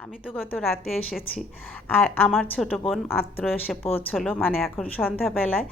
আমি তো গত রাতে এসেছি। আর আমার ছোট বোন মাত্র এসে পৌঁছলো মানে এখন সন্ধ্যাবেলায়।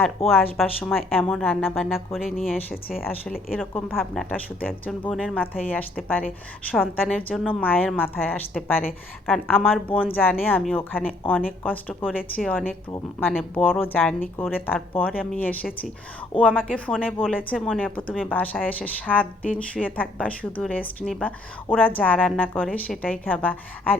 আর ও আসবার সময় এমন রান্না বান্না করে নিয়ে এসেছে। আসলে এরকম ভাবনাটা শুধু একজন বোনের মাথায় আসতে পারে, সন্তানের জন্য মায়ের মাথায় আসতে পারে। কারণ আমার বোন জানে আমি ওখানে অনেক কষ্ট করেছি, অনেক মানে বড় জার্নি করে তারপর আমি এসেছি। ও আমাকে ফোনে বলেছে, মনে আপু, তুমি বাসায় এসে সাত দিন শুয়ে থাকবা, শুধু রেস্ট নিবা। ওরা যা রান্না করে সেটাই খাবা। আর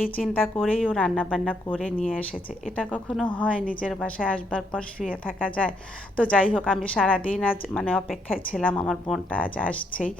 এই চিন্তা করেই ও রান্নাবান্না করে নিয়ে এসেছে। এটা কখনো হয় নিজের বাসায় আসবার পর শুয়ে থাকা যায়। তো যাই হোক, আমি সারাদিন আজ মানে অপেক্ষায় ছিলাম, আমার বোনটা আজ আসছেই।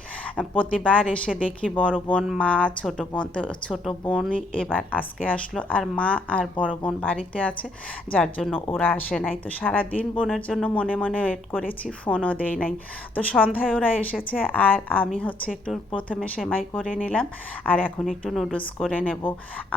প্রতিবার এসে দেখি বড় বোন, মা, ছোট বোন। তো ছোট বোনই এবার আজকে আসলো আর মা আর বড় বোন বাড়িতে আছে, যার জন্য ওরা আসে নাই। তো সারাদিন বোনের জন্য মনে মনে ওয়েট করেছি, ফোনও দেই নাই। তো সন্ধ্যায় ওরা এসেছে আর আমি হচ্ছে একটু প্রথমে সেমাই করে নিলাম আর এখন একটু নুডলস করে নেব।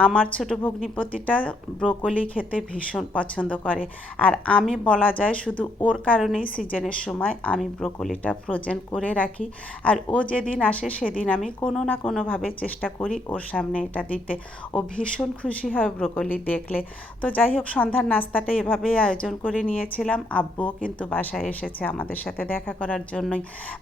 আমার ছোট ভগ্নিপতিটা ব্রোকলি খেতে ভীষণ পছন্দ করে। আর আমি বলা যায় শুধু ওর কারণেই সিজনের সময় আমি ব্রোকলিটা ফ্রোজেন করে রাখি। আর ও যেদিন আসে সেদিন আমি কোনো না কোনোভাবে চেষ্টা করি ওর সামনে এটা দিতে। ও ভীষণ খুশি হয় ব্রোকলি দেখলে। তো যাই হোক, সন্ধ্যার নাস্তাটা এভাবেই আয়োজন করে নিয়েছিলাম। আব্বুও কিন্তু বাসায় এসেছে আমাদের সাথে দেখা করার জন্যই।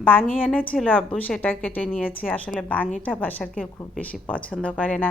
বাঙি এনেছিল আব্বু, সেটা কেটে নিয়েছি। আসলে বাঙিটা বাসার কেউ খুব বেশি পছন্দ করে না।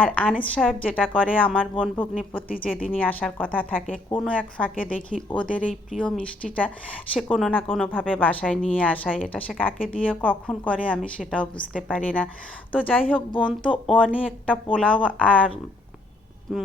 আর আনিস সাহেব যেটা করে, আমার বোন ভগ্নিপতি যেদিনই আসার কথা থাকে, কোনো এক ফাঁকে দেখি ওদের এই প্রিয় মিষ্টিটা সে কোনো না কোনোভাবে বাসায় নিয়ে আসায়। এটা সে কাকে দিয়ে, কখন করে, আমি সেটাও বুঝতে পারি না। তো যাই হোক, বোন তো অনেকটা পোলাও আর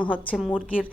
হচ্ছে মুরগির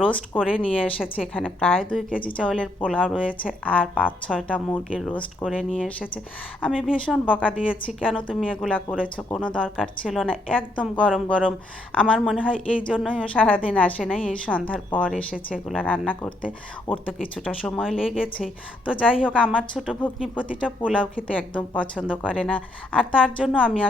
রোস্ট করে নিয়ে এসেছে। এখানে প্রায় দুই কেজি চাউলের পোলাও রয়েছে আর পাঁচ, ছয়টা মুরগির রোস্ট করে নিয়ে এসেছে। আমি ভীষণ বকা দিয়েছি, কেন তুমি এগুলা করেছ? কোনো দরকার ছিল না। একদম গরম গরম। আমার মনে হয় এই জন্যই ও সারাদিন আসে নাই। এই সন্ধ্যার পর এসেছে এগুলো রান্না করতে। ওর তো কিছুটা সময় লেগেছেই তো যাই হোক, আমার ছোট ভগ্নিপতিটা পোলাও খেতে একদম পছন্দ করে না। আর তার জন্য আমি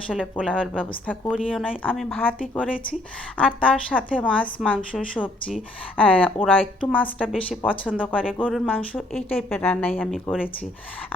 আসলে পোলাওয়ের ব্যবস্থা করিও নাই। আমি ভাতই করেছি। আর তার সাথে মা মাছ, মাংস, সবজি ওরা একটু মাছটা বেশি পছন্দ করে। গরুর মাংস এই টাইপের রান্নাই আমি করেছি।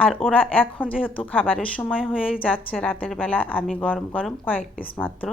আর ওরা এখন যেহেতু খাবারের সময় হয়েই যাচ্ছে রাতের বেলা, আমি গরম গরম কয়েক পিস মাত্র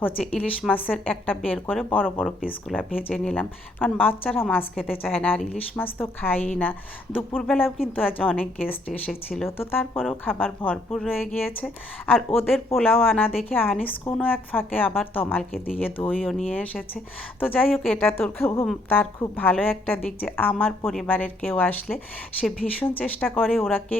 হচ্ছে ইলিশ মাছের একটা বের করে বড় বড় পিসগুলো ভেজে নিলাম। কারণ বাচ্চারা মাছ খেতে চায় না, আর ইলিশ মাছ তো খাইই না। দুপুরবেলাও কিন্তু আজ অনেক গেস্ট এসেছিল, তো তারপরেও খাবার ভরপুর রয়ে গিয়েছে। আর ওদের পোলাও আনা দেখে আনিস কোনো এক ফাঁকে আবার তমালকে দিয়ে দইও নিয়ে এসেছে। তো যাই হোক, এটা তোর খুব, তার খুব ভালো একটা দিক যে আমার পরিবারের কেউ আসলে সে ভীষণ চেষ্টা করে ওরা কে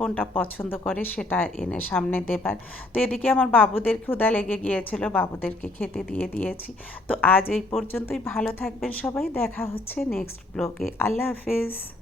কোনটা পছন্দ করে সেটা এনে সামনে দেবার। তো এদিকে আমার বাবুদের ক্ষুদা লেগে গিয়েছিল, বাবুদেরকে খেতে দিয়ে দিয়েছি। তো আজ এই পর্যন্তই, ভালো থাকবেন সবাই, দেখা হচ্ছে নেক্সট ব্লগে। আল্লাহ হাফেজ।